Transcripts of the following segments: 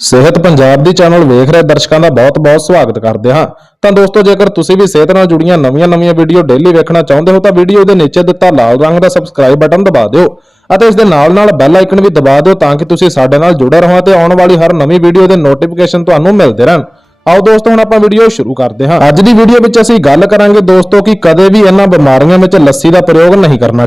ਸਿਹਤ ਪੰਜਾਬ ਦੀ ਚੈਨਲ ਵੇਖ ਰਹੇ ਦਰਸ਼ਕਾਂ ਦਾ ਬਹੁਤ-ਬਹੁਤ ਸਵਾਗਤ ਕਰਦੇ ਹਾਂ। ਤਾਂ ਦੋਸਤੋ, ਜੇਕਰ ਤੁਸੀਂ ਵੀ ਸਿਹਤ ਨਾਲ ਜੁੜੀਆਂ ਨਵੀਆਂ-ਨਵੀਆਂ ਵੀਡੀਓ ਡੇਲੀ ਵੇਖਣਾ ਚਾਹੁੰਦੇ ਹੋ, ਤਾਂ ਵੀਡੀਓ ਦੇ ਨੀਚੇ ਦਿੱਤਾ ਲਾਲ ਰੰਗ ਦਾ ਸਬਸਕ੍ਰਾਈਬ ਬਟਨ ਦਬਾ ਦਿਓ ਅਤੇ ਇਸ ਦੇ ਨਾਲ-ਨਾਲ ਬੈਲ ਆਈਕਨ ਵੀ ਦਬਾ ਦਿਓ ਤਾਂ ਕਿ ਤੁਸੀਂ ਸਾਡੇ ਨਾਲ ਜੁੜੇ ਰਹੋ ਤੇ ਆਉਣ ਵਾਲੀ ਹਰ ਨਵੀਂ ਵੀਡੀਓ ਦੇ ਨੋਟੀਫਿਕੇਸ਼ਨ ਤੁਹਾਨੂੰ ਮਿਲਦੇ ਰਹਿਣ। ਆਓ ਦੋਸਤੋ, ਹੁਣ ਆਪਾਂ ਵੀਡੀਓ ਸ਼ੁਰੂ ਕਰਦੇ ਹਾਂ। ਅੱਜ ਦੀ ਵੀਡੀਓ ਵਿੱਚ ਅਸੀਂ ਗੱਲ ਕਰਾਂਗੇ ਦੋਸਤੋ ਕਿ ਕਦੇ ਵੀ ਇਹਨਾਂ ਬਿਮਾਰੀਆਂ ਵਿੱਚ ਲੱਸੀ ਦਾ ਪ੍ਰਯੋਗ ਨਹੀਂ ਕਰਨਾ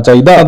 ਚਾਹੀਦਾ।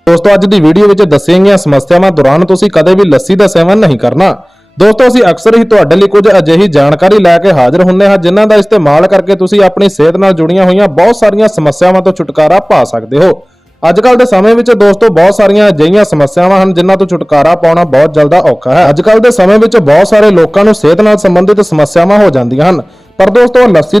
ਦੋਸਤੋ, ਅੱਜ ਦੀ ਵੀਡੀਓ ਵਿੱਚ ਦੱਸੀਆਂ ਗਈਆਂ ਸਮੱਸਿਆਵਾਂ ਦੌਰਾਨ ਤੁਸੀਂ ਕਦੇ ਵੀ ਲੱਸੀ ਦਾ ਸੇਵਨ ਨਹੀਂ ਕਰਨਾ। ਦੋਸਤੋ, ਅਸੀਂ ਅਕਸਰ ਹੀ ਤੁਹਾਡੇ ਲਈ ਕੁਝ ਅਜਿਹੀ ਜਾਣਕਾਰੀ ਲੈ ਕੇ ਹਾਜ਼ਰ ਹੁੰਦੇ ਹਾਂ, ਜਿਨ੍ਹਾਂ ਦਾ ਇਸਤੇਮਾਲ ਕਰਕੇ ਤੁਸੀਂ ਆਪਣੀ ਸਿਹਤ ਨਾਲ ਜੁੜੀਆਂ ਹੋਈਆਂ ਬਹੁਤ ਸਾਰੀਆਂ ਸਮੱਸਿਆਵਾਂ ਤੋਂ ਛੁਟਕਾਰਾ ਪਾ ਸਕਦੇ ਹੋ। ਅੱਜ ਕੱਲ ਦੇ ਸਮੇਂ ਵਿੱਚ ਦੋਸਤੋ, ਬਹੁਤ ਸਾਰੀਆਂ ਅਜਿਹੀਆਂ ਸਮੱਸਿਆਵਾਂ ਹਨ, ਜਿਨ੍ਹਾਂ ਤੋਂ ਛੁਟਕਾਰਾ ਪਾਉਣਾ ਬਹੁਤ ਜ਼ਿਆਦਾ ਔਖਾ ਹੈ। ਅੱਜ ਕੱਲ ਦੇ ਸਮੇਂ ਵਿੱਚ ਬਹੁਤ ਸਾਰੇ ਲੋਕਾਂ ਨੂੰ ਸਿਹਤ ਨਾਲ ਸੰਬੰਧਿਤ ਸਮੱਸਿਆਵਾਂ ਹੋ ਜਾਂਦੀਆਂ ਹਨ। ਪਰ ਦੋਸਤੋ, ਲੱਸੀ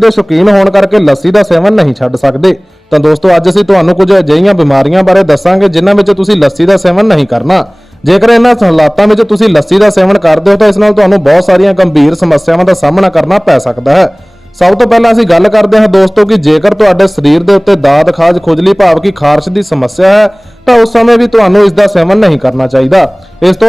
ਦੇ ਸ਼ੌਕੀਨ ਹੋਣ ਕਰਕੇ ਲੱਸੀ ਦਾ ਸੇਵਨ ਨਹੀਂ ਛੱਡ ਸਕਦੇ। ਤਾਂ ਦੋਸਤੋ, ਅੱਜ ਅਸੀਂ ਤੁਹਾਨੂੰ ਕੁਝ ਅਜਿਹੀਆਂ ਬਿਮਾਰੀਆਂ ਬਾਰੇ ਦੱਸਾਂਗੇ, ਜਿਨ੍ਹਾਂ ਵਿੱਚ ਤੁਸੀਂ ਲੱਸੀ ਦਾ ਸੇਵਨ ਨਹੀਂ ਕਰਨਾ। ਜੇਕਰ ਇਹਨਾਂ ਹਾਲਾਤਾਂ ਵਿੱਚ ਤੁਸੀਂ ਲੱਸੀ ਦਾ ਸੇਵਨ ਕਰਦੇ ਹੋ ਤਾਂ ਇਸ ਨਾਲ ਤੁਹਾਨੂੰ ਬਹੁਤ ਸਾਰੀਆਂ ਗੰਭੀਰ ਸਮੱਸਿਆਵਾਂ ਦਾ ਸਾਹਮਣਾ ਕਰਨਾ ਪੈ ਸਕਦਾ ਹੈ। ਸਭ ਤੋਂ ਪਹਿਲਾਂ ਅਸੀਂ ਗੱਲ ਕਰਦੇ ਹਾਂ ਦੋਸਤੋ ਕਿ ਜੇਕਰ ਤੁਹਾਡੇ ਸਰੀਰ ਦੇ ਉੱਤੇ ਦਾਦ ਖਾਜ ਖੁਜਲੀ ਭਾਵ ਕਿ ਖਾਰਸ਼ ਦੀ ਸਮੱਸਿਆ ਹੈ, ਤਾਂ ਉਸ ਸਮੇਂ ਵੀ ਤੁਹਾਨੂੰ ਇਸ ਦਾ ਸੇਵਨ ਨਹੀਂ ਕਰਨਾ ਚਾਹੀਦਾ। ਇਸ ਤੋਂ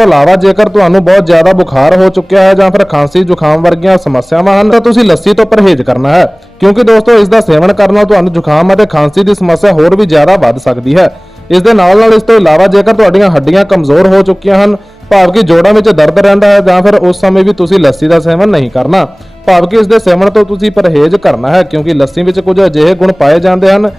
ਇਲਾਵਾ ਜੇਕਰ ਤੁਹਾਨੂੰ ਬਹੁਤ ਜ਼ਿਆਦਾ ਬੁਖਾਰ ਹੋ ਚੁੱਕਿਆ ਹੈ ਜਾਂ ਫਿਰ ਖਾਂਸੀ, ਜ਼ੁਕਾਮ ਵਰਗੀਆਂ ਸਮੱਸਿਆਵਾਂ ਹਨ, ਤਾਂ ਤੁਸੀਂ ਲੱਸੀ ਤੋਂ ਪਰਹੇਜ਼ ਕਰਨਾ ਹੈ। ਕਿਉਂਕਿ ਦੋਸਤੋ ਇਸ ਦਾ ਸੇਵਨ ਕਰਨ ਨਾਲ ਤੁਹਾਨੂੰ ਜ਼ੁਕਾਮ ਅਤੇ ਖਾਂਸੀ ਦੀ ਸਮੱਸਿਆ ਹੋਰ ਵੀ ਜ਼ਿਆਦਾ ਵੱਧ ਸਕਦੀ ਹੈ। ਇਸ ਦੇ ਨਾਲ ਨਾਲ ਇਸ ਤੋਂ ਇਲਾਵਾ ਜੇਕਰ ਤੁਹਾਡੀਆਂ ਹੱਡੀਆਂ ਕਮਜ਼ੋਰ ਹੋ ਚੁੱਕੀਆਂ ਹਨ, ਭਾਵ ਕਿ ਜੋੜਾਂ ਵਿੱਚ ਦਰਦ ਰਹਿੰਦਾ ਹੈ ਜਾਂ ਫਿਰ ਉਸ ਸਮੇਂ ਵੀ ਤੁਸੀਂ ਲੱਸੀ ਦਾ ਸੇਵਨ ਨਹੀਂ ਕਰਨਾ, ਭਾਵ ਕਿ ਇਸ ਦੇ ਸੇਵਨ ਤੋਂ ਤੁਸੀਂ ਪਰਹੇਜ਼ ਕਰਨਾ ਹੈ ਕਿਉਂਕਿ ਲੱਸੀ ਵਿੱਚ ਕੁਝ ਅਜਿਹੇ ਗੁਣ ਪਾਏ ਜਾਂਦੇ ਹਨ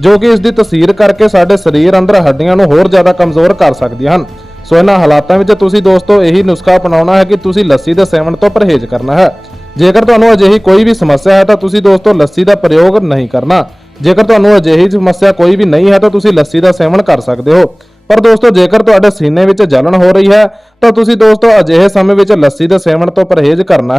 ਜੋ ਕਿ ਇਸ ਦੀ ਤਸੀਰ ਕਰਕੇ ਸਾਡੇ ਸਰੀਰ ਅੰਦਰ ਹੱਡੀਆਂ ਨੂੰ ਹੋਰ ਜ਼ਿਆਦਾ ਕਮਜ਼ੋਰ ਕਰ ਸਕਦੀਆਂ ਹਨ। ਸੋ ਇਹਨਾਂ ਹਾਲਾਤਾਂ ਵਿੱਚ ਤੁਸੀਂ ਦੋਸਤੋ ਇਹੀ ਨੁਸਖਾ ਅਪਣਾਉਣਾ ਹੈ ਕਿ ਤੁਸੀਂ ਲੱਸੀ ਦੇ ਸੇਵਨ ਤੋਂ ਪਰਹੇਜ਼ ਕਰਨਾ ਹੈ। ਜੇਕਰ ਤੁਹਾਨੂੰ ਅਜਿਹੀ ਕੋਈ ਵੀ ਸਮੱਸਿਆ ਹੈ ਤਾਂ ਤੁਸੀਂ ਦੋਸਤੋ ਲੱਸੀ ਦਾ ਪ੍ਰਯੋਗ ਨਹੀਂ ਕਰਨਾ। ਜੇਕਰ ਤੁਹਾਨੂੰ ਅਜਿਹੀ ਸਮੱਸਿਆ ਕੋਈ ਵੀ ਨਹੀਂ ਹੈ ਤਾਂ ਤੁਸੀਂ ਲੱਸੀ ਦਾ ਸੇਵਨ ਕਰ ਸਕਦੇ ਹੋ। ਪਰ ਦੋਸਤੋ, ਜੇਕਰ ਤੁਹਾਡੇ ਸੀਨੇ ਵਿੱਚ ਜਲਨ ਹੋ ਰਹੀ ਹੈ, ਤਾਂ ਤੁਸੀਂ ਦੋਸਤੋ ਅਜਿਹੇ ਸਮੇਂ ਵਿੱਚ ਲੱਸੀ ਦੇ ਸੇਵਨ ਤੋਂ ਪਰਹੇਜ਼ ਕਰਨਾ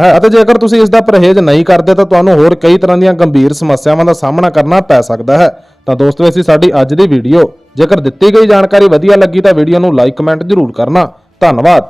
ਹੈ ਅਤੇ ਜੇਕਰ ਤੁਸੀਂ ਇਸ ਦਾ ਪਰਹੇਜ਼ ਨਹੀਂ ਕਰਦੇ ਤਾਂ ਤੁਹਾਨੂੰ ਹੋਰ ਕਈ ਤਰ੍ਹਾਂ ਦੀਆਂ ਗੰਭੀਰ ਸਮੱਸਿਆਵਾਂ ਦਾ ਸਾਹਮਣਾ ਕਰਨਾ ਪੈ ਸਕਦਾ ਹੈ। ਤਾਂ ਦੋਸਤੋ ਅਸੀਂ ਸਾਡੀ ਅੱਜ ਦੀ ਵੀਡੀਓ ਜੇਕਰ ਦਿੱਤੀ ਗਈ ਜਾਣਕਾਰੀ ਵਧੀਆ ਲੱਗੀ ਤਾਂ ਵੀਡੀਓ ਨੂੰ ਲਾਈਕ, ਕਮੈਂਟ ਜ਼ਰੂਰ ਕਰਨਾ। ਧੰਨਵਾਦ।